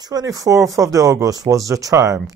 24th of the August was the time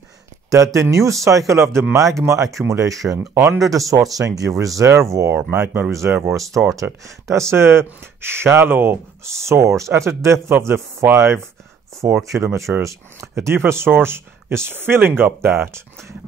that the new cycle of the magma accumulation under the Svartsengi reservoir, magma reservoir started. That's a shallow source at a depth of the five, four kilometers. A deeper source is filling up that.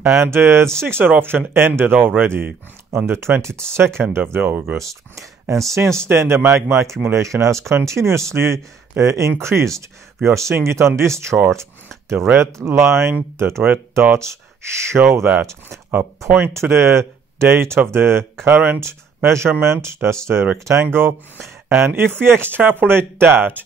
And uh, the sixth eruption ended already on the 22nd of the August. And since then, the magma accumulation has continuously uh, increased. We are seeing it on this chart. The red line, the red dots show that. I point to the date of the current measurement, that's the rectangle. And if we extrapolate that,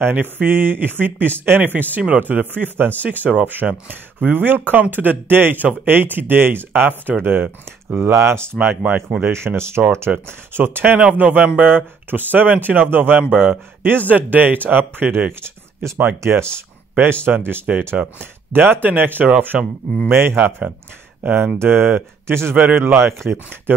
and if we if it be anything similar to the fifth and sixth eruption, we will come to the date of 80 days after the last magma accumulation started. So 10 of November to 17 of November is the date I predict, is my guess based on this data, that the next eruption may happen. And uh, this is very likely. The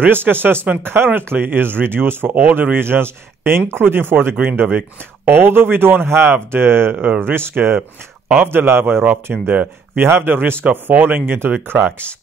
risk assessment currently is reduced for all the regions, including for the Grindavik. Although we don't have the uh, risk uh, of the lava erupting there, we have the risk of falling into the cracks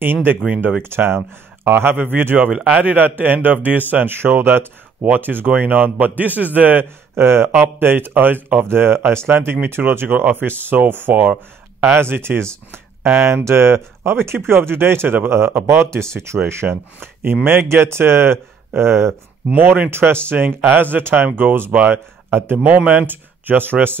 in the Grindavik town. I have a video, I will add it at the end of this and show that what is going on. But this is the uh, update of the Icelandic Meteorological Office so far as it is and uh, I will keep you up to date uh, about this situation. It may get uh, uh, more interesting as the time goes by. At the moment, just rest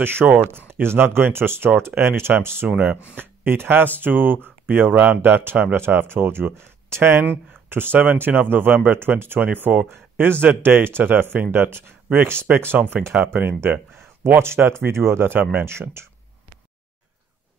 assured, is not going to start anytime sooner. It has to be around that time that I have told you. 10 to 17 of November 2024 is the date that I think that we expect something happening there. Watch that video that I mentioned.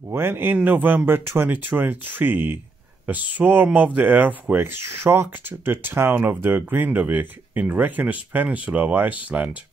When in November 2023, a swarm of the earthquakes shocked the town of the Grindavik in Reykjanes Peninsula of Iceland,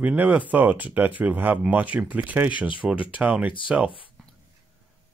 we never thought that will have much implications for the town itself.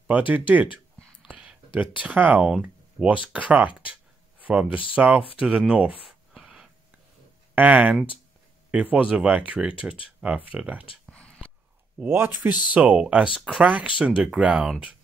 But it did. The town was cracked from the south to the north, and it was evacuated after that. What we saw as cracks in the ground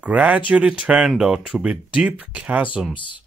gradually turned out to be deep chasms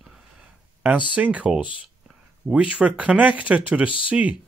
and sinkholes which were connected to the sea.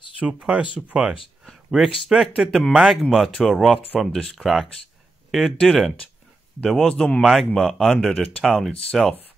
Surprise, surprise. We expected the magma to erupt from these cracks. It didn't. There was no magma under the town itself.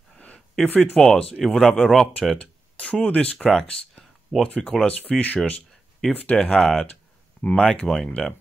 If it was, it would have erupted through these cracks, what we call as fissures, if they had magma in them.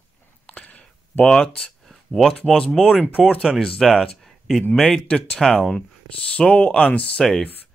But what was more important is that it made the town so unsafe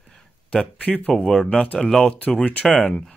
that people were not allowed to return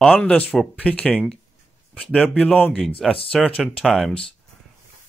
unless for picking their belongings at certain times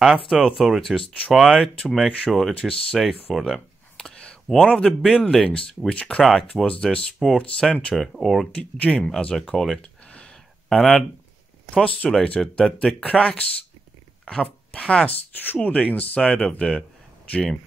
after authorities tried to make sure it is safe for them. One of the buildings which cracked was the sports center or gym, as I call it. And I postulated that the cracks have passed through the inside of the gym.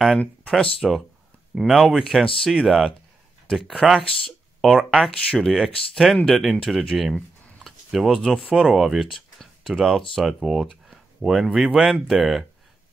And presto, now we can see that the cracks are actually extended into the gym. There was no photo of it to the outside world. When we went there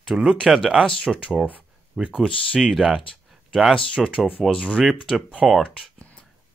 to look at the astroturf, we could see that the astroturf was ripped apart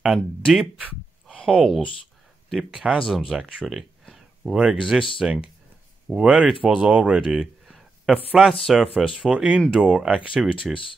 and deep holes, deep chasms actually, were existing where it was already a flat surface for indoor activities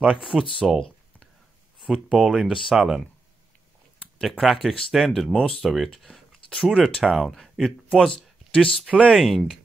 like futsal, football in the salon. The crack extended most of it through the town. It was displaying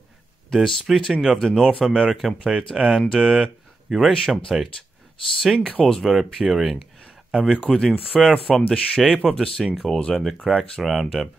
the splitting of the North American plate and uh, Eurasian plate. Sinkholes were appearing, and we could infer from the shape of the sinkholes and the cracks around them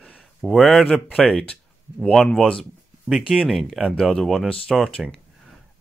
where the plate one was beginning and the other one is starting.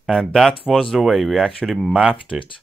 And that was the way we actually mapped it.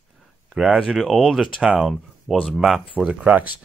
Gradually, all the town was mapped for the cracks.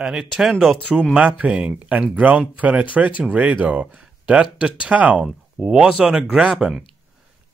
And it turned out through mapping and ground penetrating radar that the town was on a graben.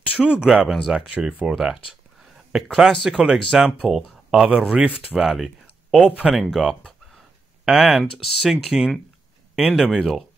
Two grabens, actually, for that. A classical example of a rift valley opening up and sinking in the middle.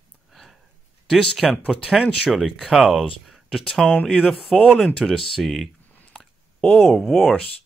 This can potentially cause the town either fall into the sea or worse,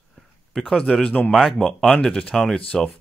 because there is no magma under the town itself,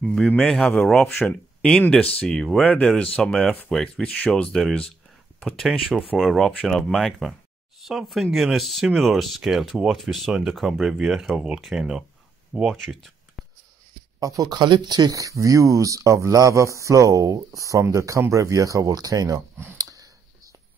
we may have eruption in the sea where there is some earthquake, which shows there is potential for eruption of magma. Something in a similar scale to what we saw in the Cumbre Vieja volcano. Watch it. Apocalyptic views of lava flow from the Cumbre Vieja volcano.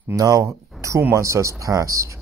Now, two months has passed.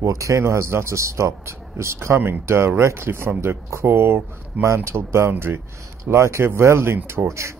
Volcano has not stopped. It's coming directly from the core mantle boundary, like a welding torch,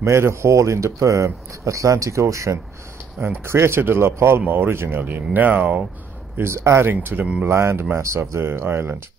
made a hole in the uh, Atlantic Ocean and created the La Palma originally. Now is adding to the landmass of the island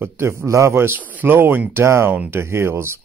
but the lava is flowing down the hills,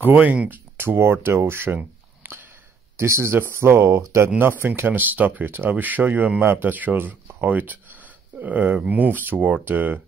going toward the ocean. This is the flow that nothing can stop it. I will show you a map that shows how it uh, moves toward the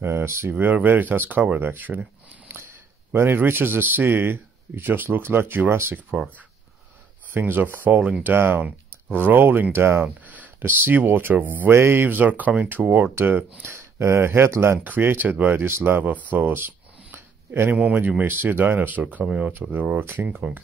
uh, sea, where, where it has covered actually. When it reaches the sea, it just looks like Jurassic Park. Things are falling down, rolling down. The seawater waves are coming toward the uh, headland created by these lava flows. Any moment you may see a dinosaur coming out of there or King Kong.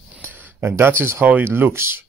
And that is how it looks.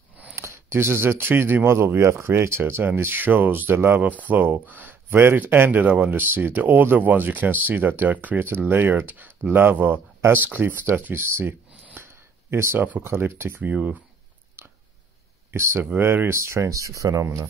This is a 3D model we have created and it shows the lava flow where it ended up on the sea. The older ones you can see that they are created layered lava as cliffs that we see. It's apocalyptic view. It's a very strange phenomenon.